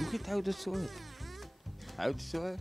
ممكن تعاود السؤال. عاود السؤال؟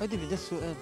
عاودي بعدا السؤال.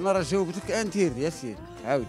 أنا راه جاوبتك انتير يا سيدي عاود.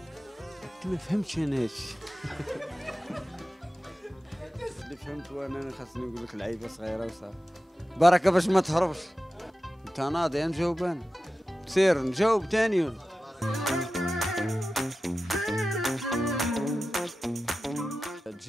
أنت ما فهمتش أنا. هادشي اللي فهمت وأنا أنا خاصني نقول لك لعيبة صغيرة وصافي. بركه باش ما تهربش. أنت ناضي نجاوب أنا سير نجاوب تاني.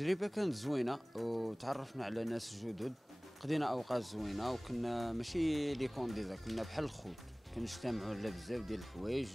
التجربه كانت زوينة وتعرفنا على ناس جدد. قضينا أوقات زوينة وكنا ماشي لي كونديدا كنا بحال الخوت. كنجتمعوا على بزاف ديال الحوايج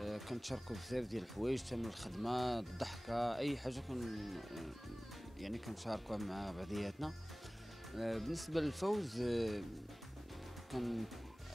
آه، كنتشاركوا بزاف ديال الحوايج تم الخدمة الضحكة أي حاجة كن آه، يعني كنشاركوها مع بعضياتنا. آه، بالنسبة للفوز كان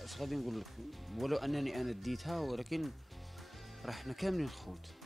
اش غادي نقول لك؟ ولو أنني أنا ديتها ولكن راه حنا كاملين خوت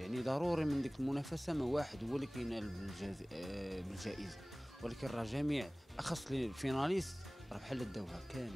يعني ضروري من ديك المنافسة ما واحد هو اللي كينال آه، بالجائزة. ولكن راه جميع أخص لي ال finalistes راه بحال داوها كامل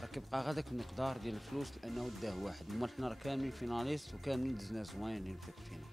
راه كيبقى غير داك المقدار ديال الفلوس لأنه داه واحد. اما حنا راه كاملين finalistes وكاملين دزنا زوينين في ال finale.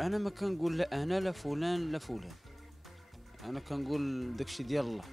أنا ما كنقول لا أنا لا فلان لا فلان. أنا كنقول داكشي ديال الله.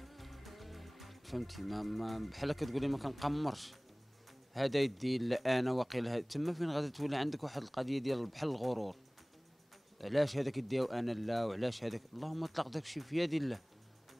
فهمتي؟ ما, ما بحال كتقولي ما كنقمرش. هذا يدي أنا واقيل هاد تما فين غادي تولي عندك واحد القضية ديال بحال الغرور؟ علاش هذاك يديو أنا لا وعلاش هذاك؟ اللهم اطلق داكشي في يد الله.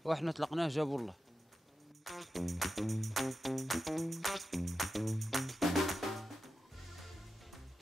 وحنا طلقناه جابوا الله.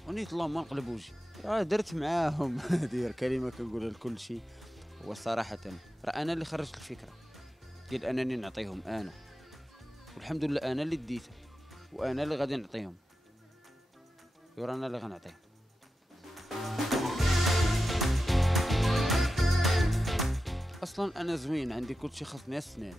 ونيت اللهم نقلب وجهي. راه درت معاهم. هذه كلمه كنقولها لكل شيء. وصراحه راه أنا اللي خرجت الفكرة. ديال أنني نعطيهم أنا والحمد لله أنا اللي ديتها وأنا اللي غادي نعطيهم. ورانا اللي غنعطيهم أصلا أنا زوين عندي كل شيء خاصني السنان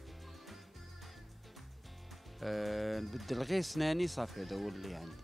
أه نبدل غير سناني صافي هذا هو اللي عندي.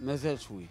مازال شوي.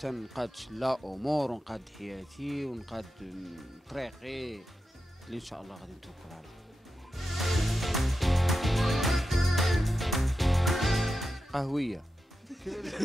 تنقاد لا أمور ونقاد حياتي ونقاد طريقي اللي إن شاء الله غادي نتوكل عليه. قهوية.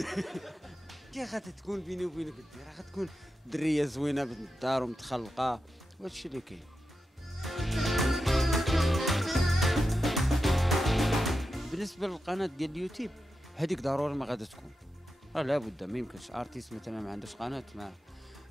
كي غادي تكون بيني وبينك راه غتكون درية زوينة بالدار ومتخلقة. وهادشي اللي كاين. بالنسبة للقناة ديال اليوتيوب هذيك ضروري ما غادي تكون. راه لابد ما يمكنش. artiste مثلا ما عندوش قناة ما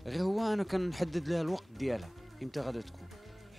غير هو أنا كنحدد لها الوقت ديالها. إمتى غادي تكون؟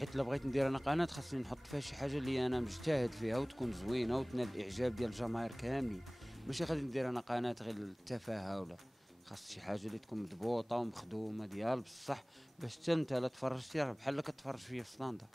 حيت إلا بغيت ندير أنا قناة خاصني نحط فيها شي حاجة اللي أنا مجتهد فيها وتكون زوينة وتنال الإعجاب ديال الجماهير كاملين. ماشي غادي ندير أنا قناة غير للتفاهة ولا خاص شي حاجة اللي تكون مضبوطة ومخدومة ديال بصح باش حتى أنت لا تفرجتي راه بحال كتفرج فيا في stand-up.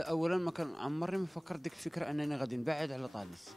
اولا ما كان عمرني ما فكرت ديك الفكرة أنني غادي نبعد على طاليس.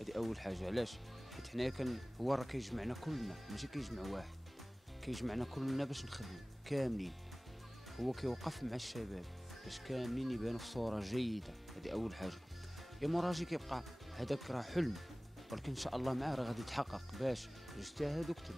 هذه أول حاجة علاش؟ حيت حنايا كان هو راه كيجمعنا كلنا ماشي كيجمع واحد. كيجمعنا كلنا باش نخدموا كاملين. هو كيوقف مع الشباب باش كاملين يبانوا في صورة جيدة. هذه أول حاجة. يا موراجي كيبقى هذاك راه حلم ولكن إن شاء الله معاه راه غادي يتحقق باش اجتهد وكتب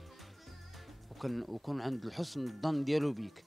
وكن وكون عند الحسن الظن ديالو بيك.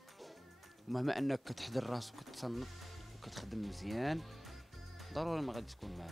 ومهما أنك كتحضر راسك وكتصنت وكتخدم مزيان ضروري ما غادي تكون معاه.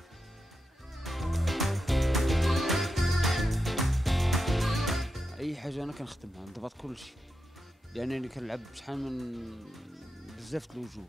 أي حاجة أنا كنخدمها نضبط كل شيء لأنني كنلعب شحال من بزاف الوجوه.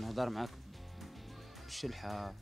نهضر- معاك بالشلحة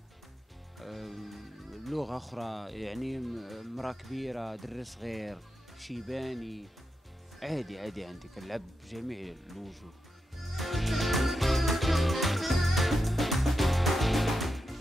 لغة أخرى يعني م- مرا كبيرة دري صغير شيباني عادي عادي عندي كنلعب بجميع الوجوه.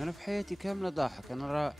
أنا في حياتي كاملة ضاحك أنا راه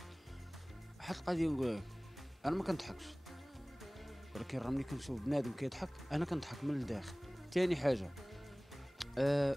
واحد القضية نقول أنا ما كنضحكش. ولكن راه ملي كنشوف بنادم كيضحك أنا كنضحك من الداخل. تاني حاجة ما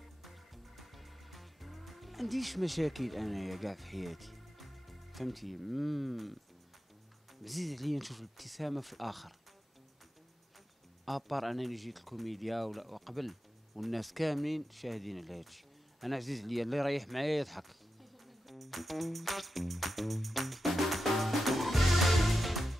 عنديش مشاكل انايا كاع في حياتي. فهمتي؟ عزيز عليا نشوف الابتسامة في الآخر. ابار انني جيت الكوميديا ولا وقبل والناس كاملين شاهدين على هادشي. أنا عزيز عليا اللي رايح معايا يضحك.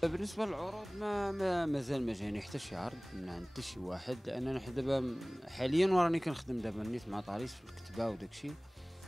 بالنسبة للعروض ما, ما مازال ما جاني حتى شي عرض من حتى شي واحد. لأن أنا دابا حاليا وراني كنخدم دابا نيت مع طاريس في الكتابه وداكشي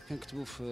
كنكتبوا في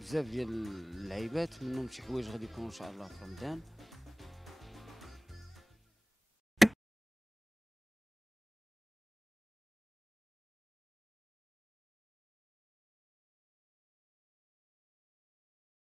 بزاف ديال اللعيبات منهم شي حوايج غادي يكونوا إن شاء الله في رمضان.